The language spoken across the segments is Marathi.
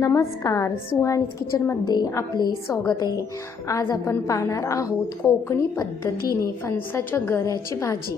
नमस्कार सुहाणीज किचनमध्ये आपले स्वागत आहे. आज आपण पाहणार आहोत कोकणी पद्धतीने फणसाच्या गऱ्याची भाजी.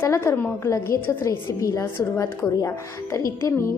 चला तर मग लगेचच रेसिपीला सुरुवात करूया. तर इथे मी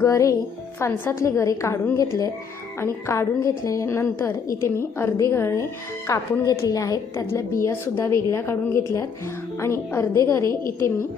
गरे फणसातले गरे काढून घेतले आणि काढून घेतल्यानंतर इथे मी अर्धे गरे कापून घेतलेले आहेत. त्यातल्या बियासुद्धा वेगळ्या काढून घेतल्यात आणि अर्धे गरे इथे मी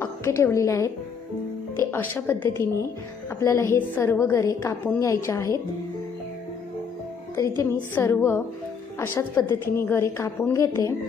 अख्खे ठेवलेले आहेत. ते अशा पद्धतीने आपल्याला हे सर्व गरे कापून घ्यायचे आहेत. तर इथे मी सर्व अशाच पद्धतीने गरे कापून घेते.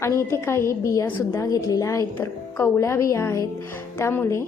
आणि इथे काही बियासुद्धा घेतलेल्या आहेत. तर कवळ्या बिया आहेत. त्यामुळे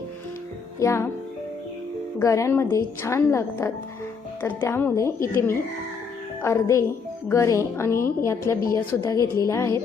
या गऱ्यांमध्ये छान लागतात. तर त्यामुळे इथे मी अर्धे गरे आणि यातल्या बियासुद्धा घेतलेल्या आहेत.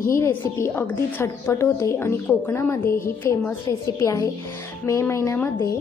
ही रेसिपी अगदी झटपट होते आणि कोकणामध्ये ही फेमस रेसिपी आहे. मे महिन्यामध्ये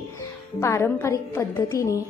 पारंपरिक पद्धतीने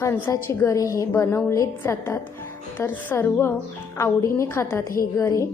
फणसाचे गरे हे बनवलेच जातात. तर सर्व आवडीने खातात हे गरे.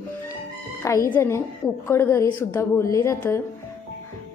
काही जण उकड गरेसुद्धा बोलले जातं.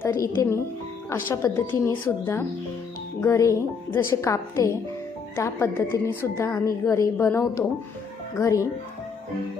तर इथे मी अशा पद्धतीने सुद्धा गरे जसे कापते त्या पद्धतीने सुद्धा आम्ही गरे बनवतो घरी.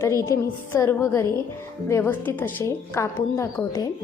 तर इथे मी सर्व गरे व्यवस्थित असे कापून दाखवते.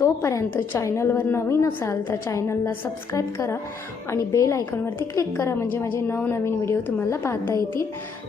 तोपर्यंत चॅनलवर नवीन असाल तर चॅनलला सबस्क्राईब करा आणि बेल आयकॉनवरती क्लिक करा म्हणजे माझे नवनवीन व्हिडिओ तुम्हाला पाहता येतील.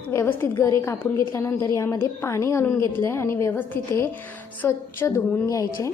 व्यवस्थित गरे कापून घेतल्यानंतर यामध्ये पाणी घालून घेतलं आहे आणि व्यवस्थित हे स्वच्छ धुवून घ्यायचे.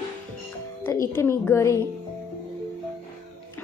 तर इथे मी गरे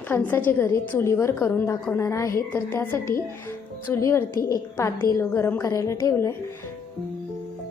फणसाचे गरे चुलीवर करून दाखवणार आहे. तर त्यासाठी चुलीवरती एक पातेल गरम करायला ठेवलं आहे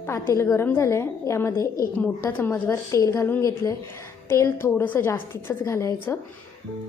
पातेल गरम झालं आहे यामध्ये एक मोठा चम्मचभर तेल घालून घेतलं आहे तेल थोडंसं जास्तीचंच घालायचं.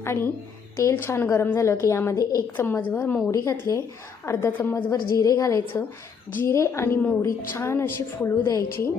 आणि तेल छान गरम झालं की यामध्ये एक चम्मचभर मोहरी घातली. आहे अर्धा चम्मचभर जिरे घालायचं. जिरे आणि मोहरी छान अशी फुलू द्यायची.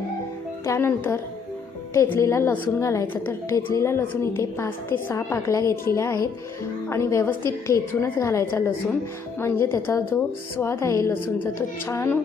त्यानंतर ठेचलेला लसूण घालायचा. तर ठेचलेला लसूण इथे पाच ते सहा पाकळ्या घेतलेल्या आहेत. आणि व्यवस्थित ठेचूनच घालायचा लसूण. म्हणजे त्याचा जो स्वाद आहे लसूणचा तो छान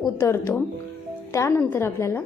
उतरतो. त्यानंतर आपल्याला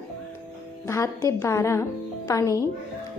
दहा ते बारा पाने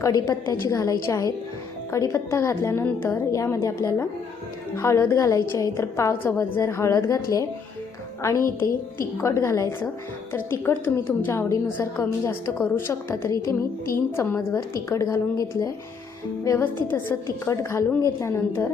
कढीपत्त्याची घालायची आहेत. कढीपत्ता घातल्यानंतर यामध्ये आपल्याला हळद घालायची आहे. तर पाव चमच जर हळद घातले आणि इथे तिखट घालायचं. तर तिखट तुम्ही तुमच्या आवडीनुसार कमी जास्त करू शकता. तर इथे मी तीन चम्मचभर तिखट घालून घेतलं आहे व्यवस्थित असं तिखट घालून घेतल्यानंतर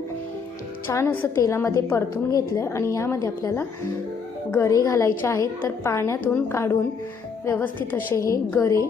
छान असं तेलामध्ये परतून घेतलं आहे आणि यामध्ये आपल्याला गरे घालायचे आहेत. तर पाण्यातून काढून व्यवस्थित असे हे गरे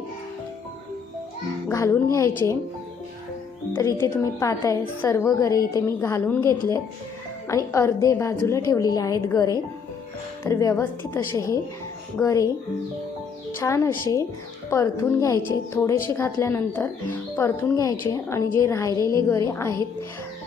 घालून घ्यायचे. तर इथे तुम्ही पाहताय सर्व गरे इथे मी घालून घेतले आणि अर्धे बाजूला ठेवलेले आहेत गरे. तर व्यवस्थित असे हे गरे छान असे परतून घ्यायचे. थोडेसे घातल्यानंतर परतून घ्यायचे आणि जे राहिलेले गरे आहेत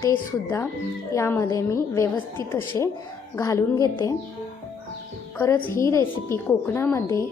ते सुद्धा यामध्ये मी व्यवस्थित असे घालून घेते. खरंच ही रेसिपी कोकणामध्ये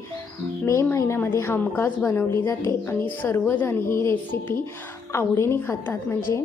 मे महिन्यामध्ये हमखास बनवली जाते आणि सर्वजण ही रेसिपी आवडीने खातात. म्हणजे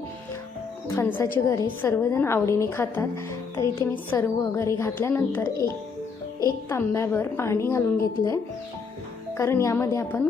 फणसाची घरे सर्वजण आवडीने खातात. तर इथे मी सर्व घरे घातल्यानंतर एक एक तांब्यावर पाणी घालून घेतलं आहे कारण यामध्ये आपण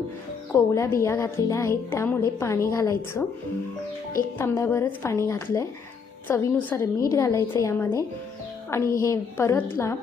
कोवळ्या बिया घातलेल्या आहेत त्यामुळे पाणी घालायचं. एक तांब्यावरच पाणी घातलं आहे चवीनुसार मीठ घालायचं यामध्ये. आणि हे परतला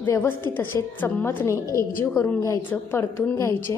व्यवस्थित असे चम्मचने एकजीव करून घ्यायचं परतून घ्यायचे.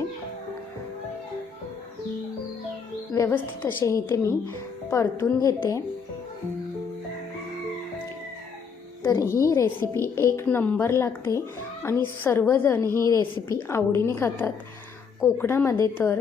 व्यवस्थित असे इथे मी परतून घेते. तर ही रेसिपी एक नंबर लागते आणि सर्वजण ही रेसिपी आवडीने खातात. कोकणामध्ये तर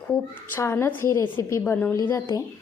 खूप छानच ही रेसिपी बनवली जाते.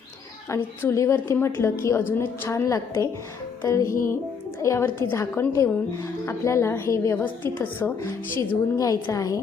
आणि चुलीवरती म्हटलं की अजूनच छान लागते. तर ही यावरती झाकण ठेवून आपल्याला हे व्यवस्थित असं शिजवून घ्यायचं आहे.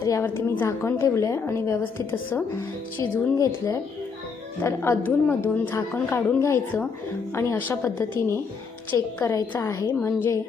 तर यावरती मी झाकण ठेवलं आहे आणि व्यवस्थित असं शिजवून घेतलं आहे तर अधूनमधून झाकण काढून घ्यायचं आणि अशा पद्धतीने चेक करायचं आहे. म्हणजे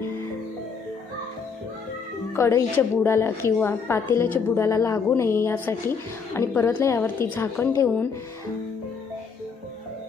कढईच्या बुडाला किंवा पातेल्याच्या बुडाला लागू नये यासाठी आणि परतला यावरती झाकण ठेवून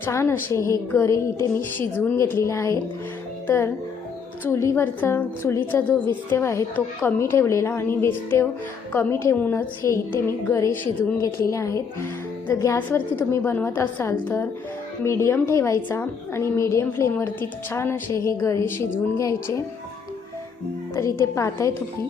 छान असे हे गरे इथे मी शिजवून घेतलेले आहेत. तर चुलीवरचा चुलीचा जो विस्तेव आहे तो कमी ठेवलेला आणि विस्तेव कमी ठेवूनच हे इथे मी गरे शिजवून घेतलेले आहेत. जर गॅसवरती तुम्ही बनवत असाल तर मीडियम ठेवायचा आणि मीडियम फ्लेमवरती छान असे हे गरे शिजवून घ्यायचे. तर इथे पाहताय तुम्ही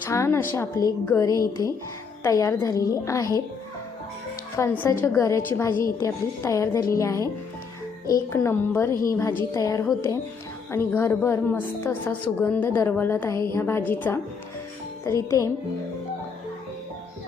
छान असे आपले गरे इथे तयार झालेले आहेत. फणसाच्या गऱ्याची भाजी इथे आपली तयार झालेली आहे. एक नंबर ही भाजी तयार होते आणि घरभर मस्त असा सुगंध दरवलत आहे ह्या भाजीचा. तर इथे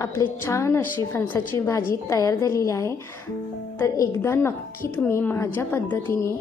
आपली छान अशी फणसाची भाजी तयार झालेली आहे. तर एकदा नक्की तुम्ही माझ्या पद्धतीने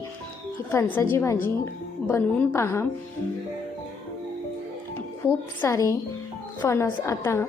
ही फणसाची भाजी बनवून पहा. खूप सारे फणस आता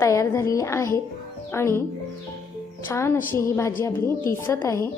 तयार झालेले आहेत आणि छान अशी ही भाजी आपली दिसत आहे.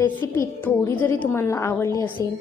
रेसिपी थोडी जरी तुम्हाला आवडली असेल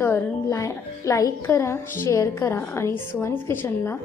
तर लाय लाईक करा शेअर करा आणि सुहानीस किचनला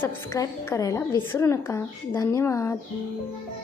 सबस्क्राईब करायला विसरू नका. धन्यवाद.